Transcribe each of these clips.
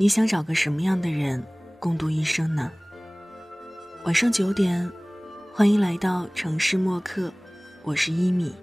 你想找个什么样的人共度一生呢？晚上九点，欢迎来到城市默客，我是一米。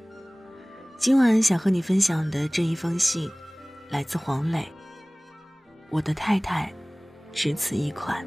今晚想和你分享的这一封信，来自黄磊。我的太太，只此一款，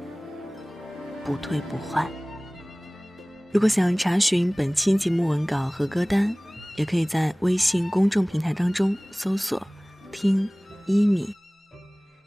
不退不换。如果想查询本期节目文稿和歌单，也可以在微信公众平台当中搜索“听一米”。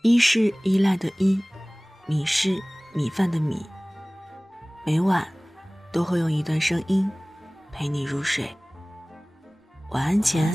一是依赖的依，米是米饭的米。每晚都会用一段声音陪你入睡。晚安前，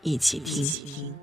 一起听。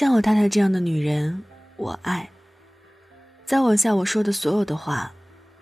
像我太太这样的女人，我爱。再往下我说的所有的话，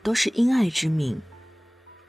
都是因爱之名，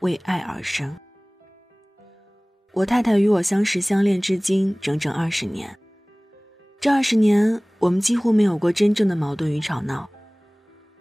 为爱而生。我太太与我相识相恋至今整整二十年，这二十年我们几乎没有过真正的矛盾与吵闹，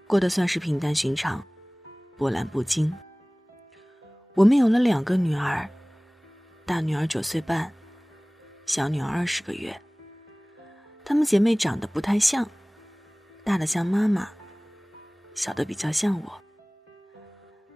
过得算是平淡寻常，波澜不惊。我们有了两个女儿，大女儿九岁半，小女儿二十个月。她们姐妹长得不太像，大的像妈妈，小的比较像我。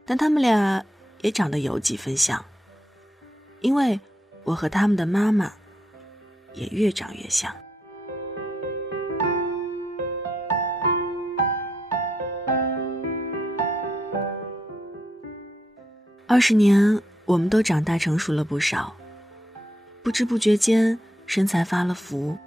但她们俩也长得有几分像，因为我和他们的妈妈也越长越像。二十年，我们都长大成熟了不少，不知不觉间身材发了福。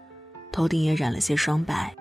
头顶也染了些霜白。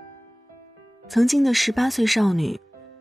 曾经的十八岁少女，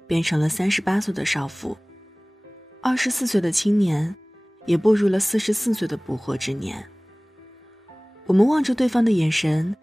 变成了三十八岁的少妇；二十四岁的青年，也步入了四十四岁的不惑之年。我们望着对方的眼神，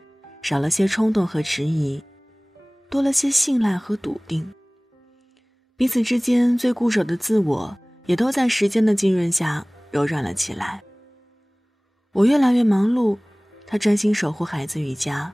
少了些冲动和迟疑，多了些信赖和笃定。彼此之间最固守的自我，也都在时间的浸润下柔软了起来。我越来越忙碌，他专心守护孩子与家。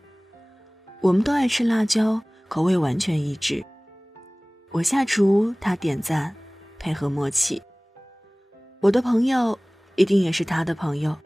我们都爱吃辣椒，口味完全一致。我下厨，他点赞，配合默契。我的朋友一定也是他的朋友。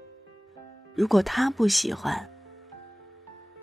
如果他不喜欢，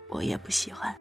我也不喜欢。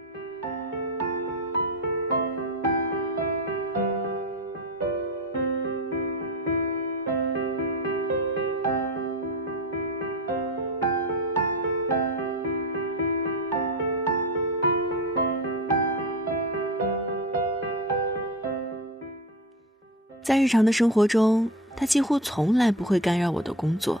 在日常的生活中，他几乎从来不会干扰我的工作，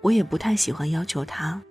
我也不太喜欢要求他。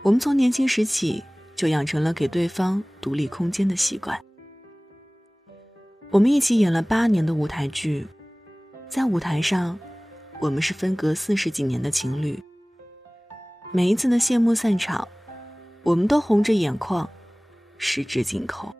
我们从年轻时起就养成了给对方独立空间的习惯。我们一起演了八年的舞台剧，在舞台上，我们是分隔四十几年的情侣。每一次的谢幕散场，我们都红着眼眶，十指紧扣。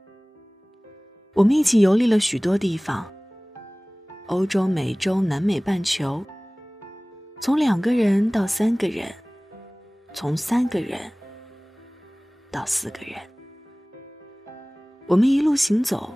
我们一起游历了许多地方。欧洲、美洲、南美半球，从两个人到三个人，从三个人到四个人，我们一路行走，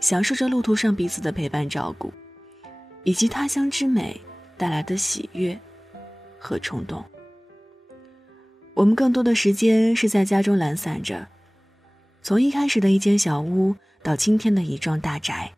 享受着路途上彼此的陪伴照顾，以及他乡之美带来的喜悦和冲动。我们更多的时间是在家中懒散着，从一开始的一间小屋到今天的一幢大宅。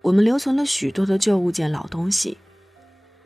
我们留存了许多的旧物件、老东西，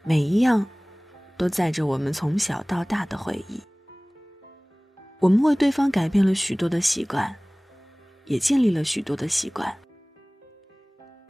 每一样都载着我们从小到大的回忆。我们为对方改变了许多的习惯，也建立了许多的习惯。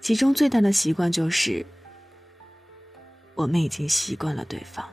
其中最大的习惯就是，我们已经习惯了对方。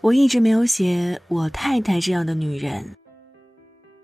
我一直没有写我太太这样的女人，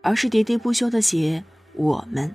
而是喋喋不休的写我们。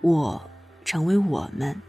我成为我们，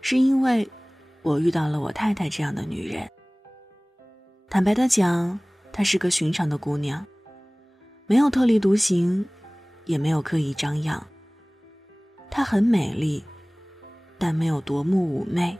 是因为我遇到了我太太这样的女人。坦白的讲，她是个寻常的姑娘，没有特立独行，也没有刻意张扬。她很美丽，但没有夺目妩媚，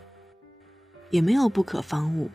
也没有不可方物。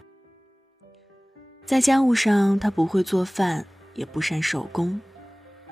在家务上，她不会做饭，也不善手工，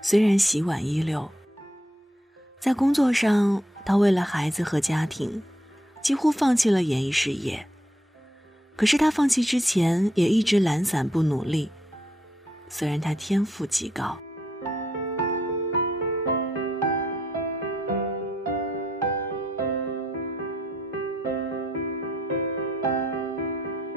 虽然洗碗一流。在工作上，他为了孩子和家庭，几乎放弃了演艺事业。可是他放弃之前，也一直懒散不努力。虽然他天赋极高。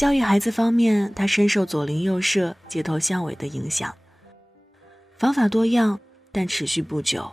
教育孩子方面，他深受左邻右舍、街头巷尾的影响，方法多样，但持续不久，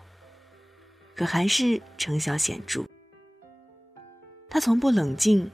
可还是成效显著。他从不冷静，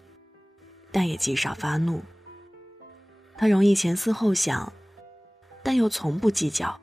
但也极少发怒。他容易前思后想，但又从不计较。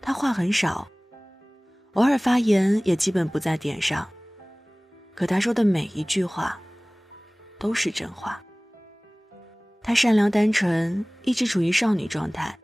他话很少，偶尔发言也基本不在点上，可他说的每一句话，都是真话。她善良单纯，一直处于少女状态。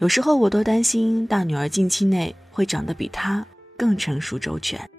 有时候我都担心大女儿近期内会长得比她更成熟周全。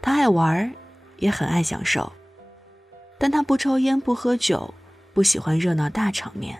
她爱玩，也很爱享受，但她不抽烟不喝酒，不喜欢热闹大场面。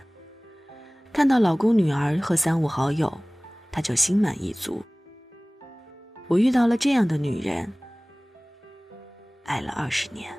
看到老公女儿和三五好友，她就心满意足。我遇到了这样的女人，爱了二十年。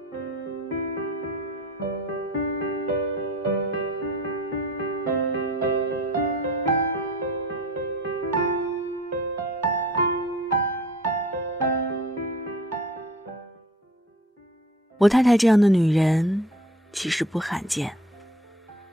我太太这样的女人，其实不罕见，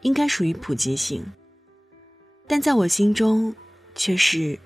应该属于普及型，但在我心中，却是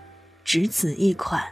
只此一款，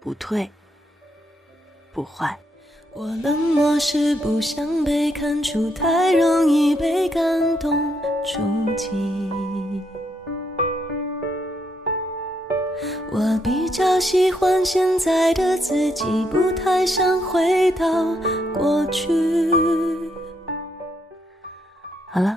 不退，不换。我冷漠是不想被看出，太容易被感动触及。我比较喜欢现在的自己，不太想回到过去。好了，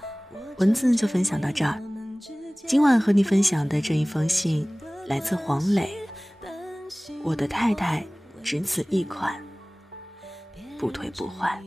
文字就分享到这儿。今晚和你分享的这一封信来自黄磊。我的太太只此一款，不退不换。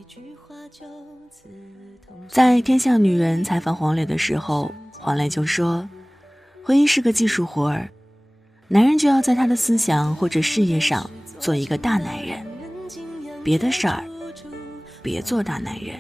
在《天下女人》采访黄磊的时候，黄磊就说：“婚姻是个技术活儿。”男人就要在他的思想或者事业上做一个大男人，别的事儿别做大男人。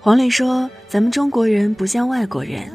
黄磊说：“咱们中国人不像外国人，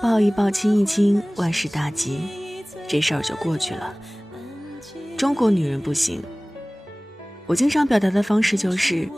抱一抱亲一亲万事大吉，这事儿就过去了。中国女人不行。我经常表达的方式就是，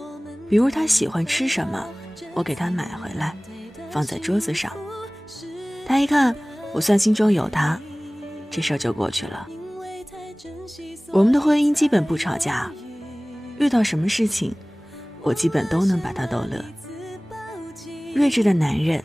比如她喜欢吃什么，我给她买回来，放在桌子上，她一看，我算心中有她。”这事儿就过去了。我们的婚姻基本不吵架，遇到什么事情，我基本都能把他逗乐。睿智的男人，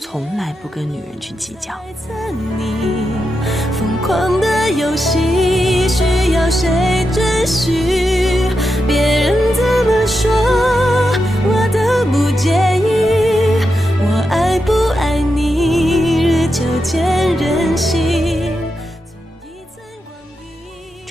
从来不跟女人去计较。疯狂的游戏需要谁准许？别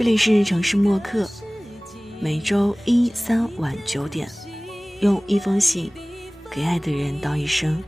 里是城市默客，每周一、三晚九点，用一封信给爱的人道一声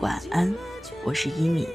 晚安。我是一米。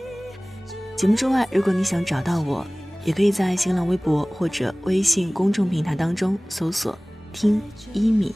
节目之外，如果你想找到我，也可以在新浪微博或者微信公众平台当中搜索“听一米”，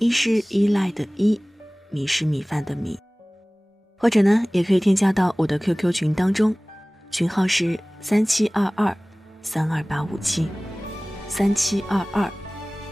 一是依赖的依，米是米饭的米。或者呢，也可以添加到我的 QQ 群当中，群号是三七二二。三二八五七，三七二二，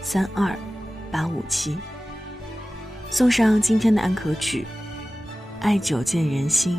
三二八五七。送上今天的安可曲，《爱久见人心》。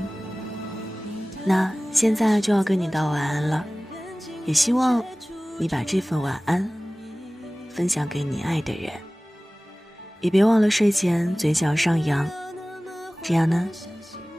那现在就要跟你道晚安了，也希望你把这份晚安分享给你爱的人，也别忘了睡前嘴角上扬，这样呢，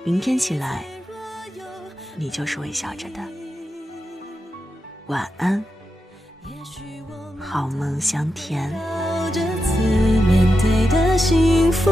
明天起来你就是微笑着的。晚安，也许我好梦香甜。这次面对的幸福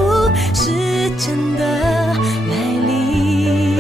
是真的来临，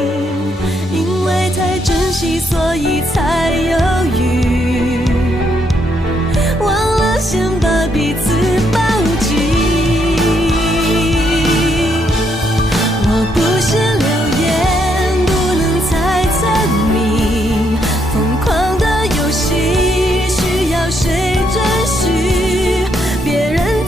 因为太珍惜，所以才有。